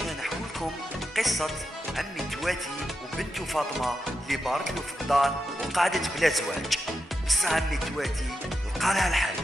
جينا نحكوا لكم قصة عمي تواتي وبنته فاطمة اللي بارت له في الدار وقعدت بلا زواج. بس عمي تواتي لقى لها الحل.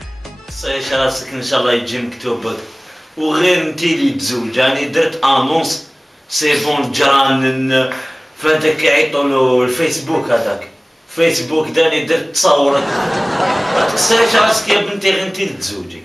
صيش راسك إن شاء الله يجي مكتوبك وغير انت اللي تزوج راني درت annonce c'est bon جيران فهذاك يعيطوا له الفيسبوك هذاك فيسبوك داني درت تصورك. ما تقصريش راسك يا بنتي غير انت اللي تزوجي.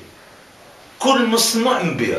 كل مصنوع نبيع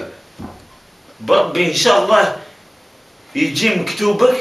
بربي إن شاء الله يجي مكتوبك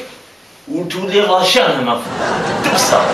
وتولي ما تبصر.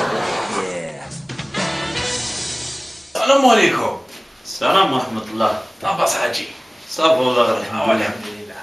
السلام عليكم. السلام ورحمة الله. طابس حاجي صافي والله غير الحمد لله.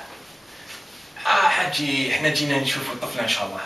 آه حاجي إحنا جينا نشوف الطفلة إن شاء الله.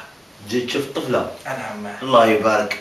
جيت شفت طفله نعم الله يبارك.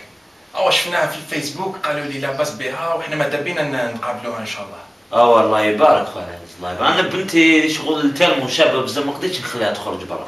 اول شفناها في الفيسبوك قالوا لي لاباس بها وإحنا ماذا بينا نقابلوها إن شاء الله. آه والله يبارك خويا. الله يبارك. أنا بنتي شغل ترم شابه بزاف ما قدرتش نخليها تخرج برا.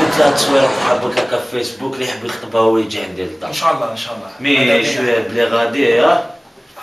قلت لها تصويره تحبك هكا في فيسبوك اللي يحب يخطبها هو يجي عندي إن للدار شاء الله إن شاء الله. مي. شوية بلي غادي آه.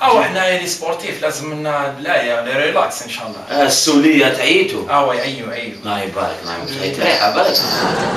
أو إحنا لي سبورتيف لازم لنا بلايا لي ريلاكس إن شاء الله. آه، السولية تعيتو آه وي أيوه أيوه. الله يبارك الله يبارك. تريحه بالك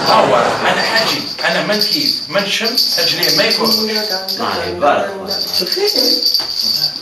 هو أنا حاجي. أنا من كيف من شم اجليه ما يكون. الله يبارك.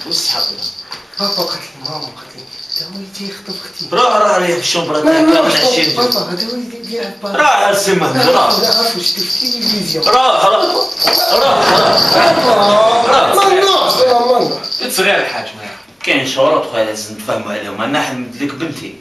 وصحة بابا قتلي ماما قتلي تا وليدي يخطف أختي راه راه راه ما تاعك ما من عشرين بابا هذا وليدي بيلعب بابا راه السمه لا راه عرفوا شفت في التلفزيون راه راه راه ما ناقص ما ناقص صغير الحاج ما كاين شروط خويا لازم تفهموا عليهم أنا حمد لك بنتي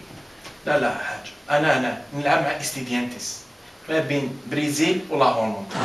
لا لا حاج أنا أنا نلعب مع استيديانتس ما بين بريزيل ولا هولندا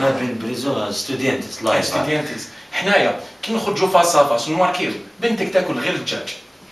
ما بين بريزو ستوديانتس الله يبارك استيديانتس حنايا كي نخرجوا فاس فاس ونماركيو بنتك تاكل غير الدجاج.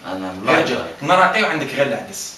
أنا غير الدجاج نراقيو عندك غير العدس.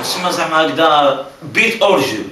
اسمها زعما هكذا بيت اورجو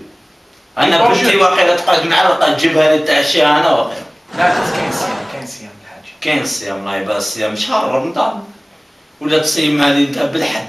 أنا. بنتي واقيلا تقعد معلقه تجيبها لي تعشيها أنا واقيلا. لا كاين صيام كاين صيام الحاج. كاين الصيام الله يبارك الصيام شهر رمضان. ولا تصيم هذه أنت بالحد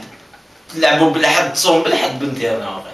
تلعبوا بالحد تصوم بالحد بنتي أنا واقيلا.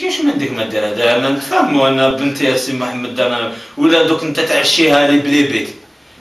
وكيفاش ما عندك ما دير هذا أنا نتفاهموا أنا بنتي يا سي محمد أنا. ولا دوك أنت تعشيها لي بلي بيت.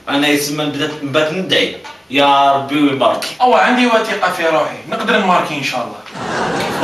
أنا يسمى بدات نبات ندعي. يا ربي ويبارك. أو عندي وثيقة في روحي. نقدر نماركي إن شاء الله.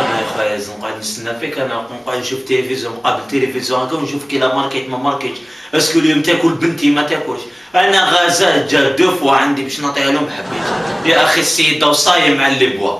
أنا يا خويا لازم نقعد نستنى فيك أنا نقعد نشوف تلفزيون مقابل التلفزيون هكا ونشوف كي لا ماركيت ما ماركيتش. اسكو اليوم تاكل بنتي ما تاكلش. أنا غازال جا دو فوا عندي باش نعطيها لهم حبيت. يا أخي السيدة وصايم على لي بوا.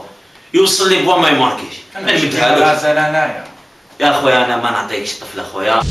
يوصل لي بوا ما يماركيش. أنا له غازل انايا يا خويا أنا ما نعطيكش طفل أخويا.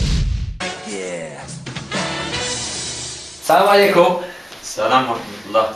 السلام عليكم. السلام ورحمة الله.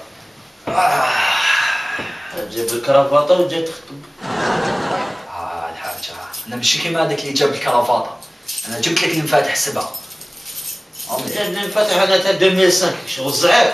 جاب الكرافطه وجات تخطب آه الحاجة. أنا ماشي كيما هذاك اللي جاب الكرافاطة. أنا جبت لك المفاتح سبعة. جاتني نفتح أنا تاع 2005 شغل زعيم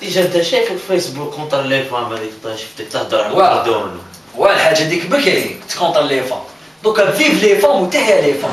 déjà أنت شايف ال Facebook contre les femmes هذيك شفتك تهضر على. الدون والحاجة ديك بكري كنت contre les femmes دوكا vive les femmes وتحيا les femmes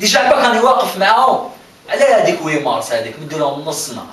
déjà عباك راني واقف معاهم على هذيك huit mars هذيك مدوا لهم نص نهار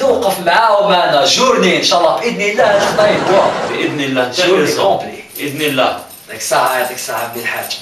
نوقف معاهم أنا journée ان شاء الله باذن الله نقدر يدوها باذن الله journée. complète باذن الله ديك الساعة يعطيك الساعة عمي الحاج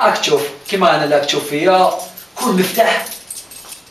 راك تشوف كيما أنا لاك تشوف فيا كل مفتاح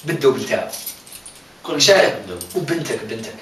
بال double تاعو كل شيء وبنتك بنتك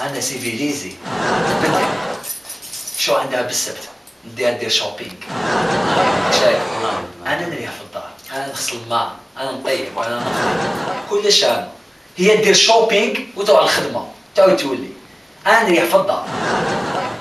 أنا civilisé بنتك شو عندها بالسبت نديها دير shopping شايف؟ أنا نريح في الدار أنا نغسل الماء أنا نطيب وأنا نخدم. كلش أنا. هي دير shopping وتروح الخدمة. تعاود تولي. أنا نريح في الدار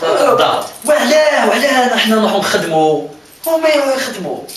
الدار وعلاه وعلاه نحن نروحو نخدمو. هما يروحو يخدمو.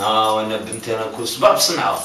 آه وأنا بنتي أنا كل صباح بصنعه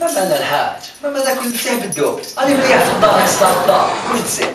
ماما أنا الحاج. ماما أنا كل مفتاح بال double. أنا مريح في الدار نستار الدار كل تزيد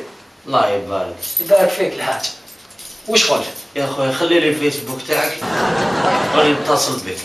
الله يبارك. يبارك فيك الحاج. وش قلت؟ يا خويا خلي لي الفيسبوك تاعك وأنا نتصل بك.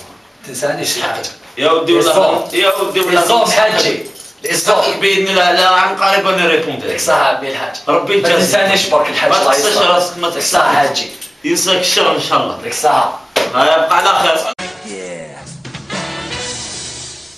تنسانيش الحاج يا ودي ولا. يا ودي ولا الزوم حاجي الزوم بإذن الله لا عن قريب أنا ريبوندي لك عمي الحاج. ربي ما يجازيك. تنسانيش برك الحاج ما تقصش يسلمك. راسك ما تقصش صحة حاجي. ينساك الشغل إن شاء الله. لك ها يبقى على خير.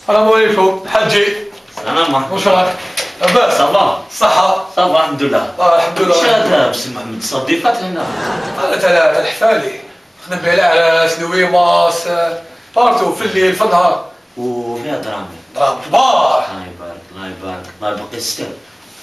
السلام عليكم. حجي أنا ما واش راك لاباس صافا صحة. صافا الحمد لله آه الحمد لله هذا بسم محمد. صديقات هنا. أنا تاع الحفالي. خدم على سنوي ماس بارتو في الليل في النهار وفيها درامي ضرب كبار. الله يبارك الله يبارك الله يبقي يستر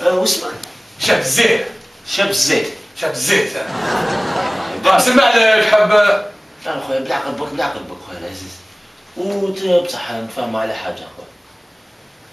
أه، واسمك شاب الزين شاب الزيت شاب الزيت أنا. سمع لك حب لا خويا بالعقل بك بالعقل بك خويا العزيز. وت بصح نتفاهموا على حاجة خويا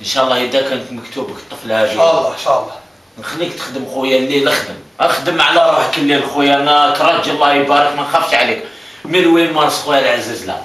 إن شاء الله إذا كانت مكتوبك الطفل إن هذه شاء الله إن شاء الله. نخليك تخدم خويا الليل اخدم أخدم على روحك الليل خويا أنا كراجل الله يبارك ما نخافش عليك. من وين مارس خويا العزيز؟ لا.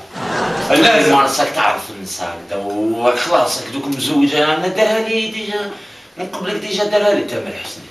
لازم. مارس راك تعرف النساء وخلاص دوك مزوجة. أنا دارها لي ديجا. من قبلك déjà دارها لي تامر حسني.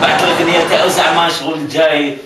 بعد الاغنيه تاعو زعما شغل جاي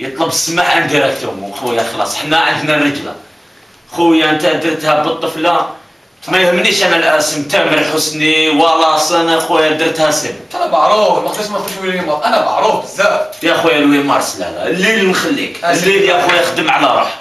يطلب السماح عند directement خويا خلاص حنا عندنا الرجله خويا أنت درتها بالطفلة. ما يهمنيش أنا الاسم تامر حسني ولاص أنا خويا درتها سم أنا معروف ما تقدرش ما نخش وين ما أنا معروف بزاف يا خويا le huit mars لا لا الليل نخليك. الليل يا خويا خدم على روحك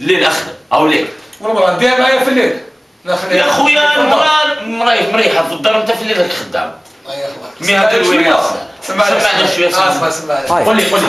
الليل اخدم أو ليل والمرة ندير معايا في الليل يا خويا المراه مريح مريحه في الدار انت في الليل خدام مي هذا شوية مارس سمعنا اسمع سمعنا. سمعنا قول لي قول لي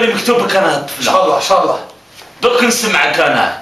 أنا يتبالي مكتوب كان هذا إن شاء الله إن شاء الله. دوك نسمعك أنا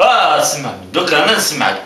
آه اسمع دوك أنا نسمعك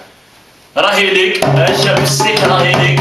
راهي ليك يا شاب السيك راهي ليك.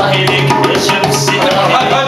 راهي ليك يا شاب السيك راهي ليك.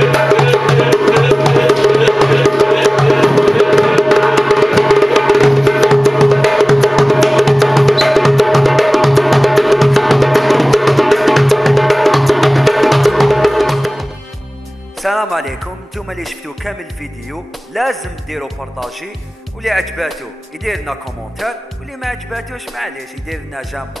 عليكم. نتوما اللي شفتوا كامل الفيديو لازم ديروا partager واللي عجباتو يدير لنا commentaire واللي ما عجباتوش معليش يدير لنا j'aime برك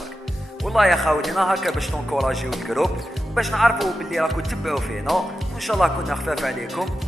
والله يا خاوتنا هكا باش تنكوراجيو ال groupe باش نعرفوا باللي راكم تبعوا فينا وإن شاء الله كنا خفاف عليكم.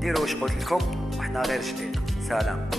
ديروا واش قلت لكم وحنا غير جديد. سلام.